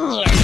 Bring you.